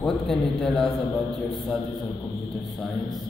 What can you tell us about your studies of computer science?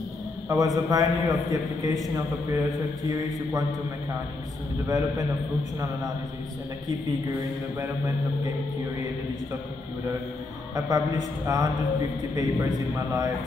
I was a pioneer of the application of operator theory to quantum mechanics the development of functional analysis and a key figure in the development of game theory and the digital computer. I published 150 papers in my life,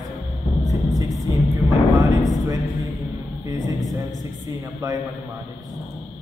60 in 2016 applied mathematics.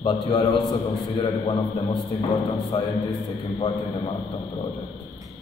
But you are also considered one of the most important scientists taking part in the Manhattan Project.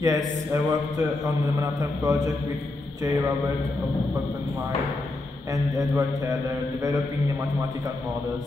Yes, I worked uh, on the Manhattan Project with J. Robert Oppenheimer and Edward Teller, developing the mathematical models.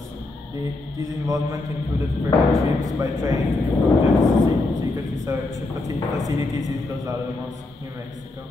The, this involvement included frequent trips by train to projects, secret research facilities in Los Alamos, New Mexico.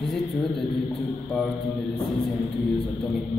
Is it true that you took part in the decision to use atomic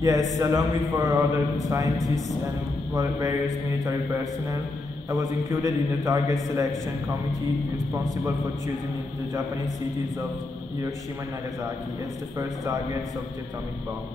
Yes, along with four other scientists and various military personnel, I was included in the target selection committee responsible for choosing the Japanese cities of Hiroshima and Nagasaki as the first targets of the atomic bomb.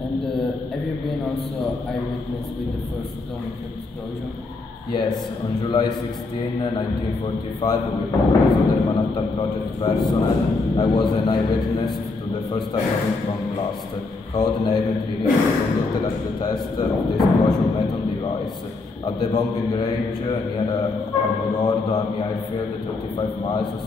And uh, have you been also eyewitness with the first atomic explosion? Yes, on July 16, 1945, with members the Manhattan Project personnel, I was an eyewitness to the first atomic bomb blast, codenamed Lydia, conducted at the test of the implosion method device at the bombing range near uh, Alamogordo Army Airfield, 35 miles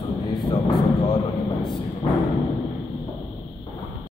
southeast of Socorro, New Mexico.